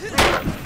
Huh?